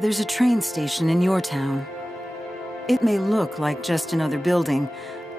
There's a train station in your town. It may look like just another building,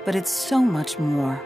but it's so much more.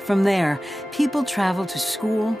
From there, people travel to school,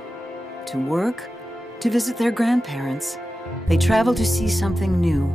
to work, to visit their grandparents. They travel to see something new.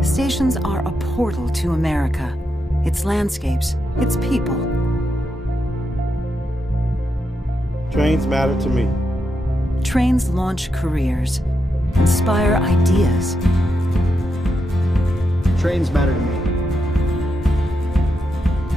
Stations are a portal to America, its landscapes, its people. Trains matter to me. Trains launch careers, inspire ideas. Trains matter to me.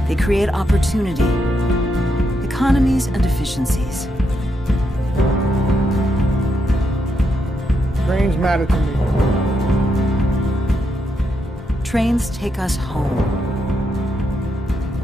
They create opportunity, economies, and efficiencies. Trains matter to me. Trains take us home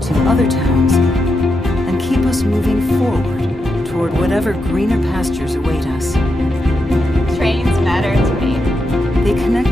to other towns and keep us moving forward toward whatever greener pastures await us.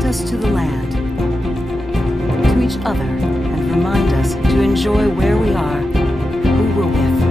Us to the land, to each other, and remind us to enjoy where we are, who we're with,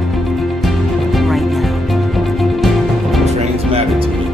right now. Trains matter to me.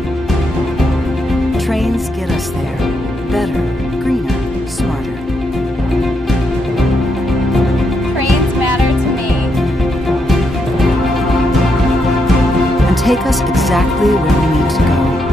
Trains get us there. Better, greener, smarter. Trains matter to me. And take us exactly where we need to go.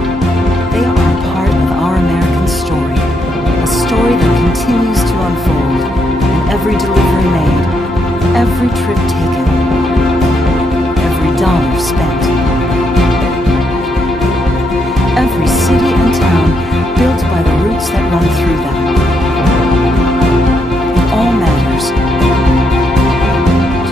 Continues to unfold in every delivery made, every trip taken, every dollar spent.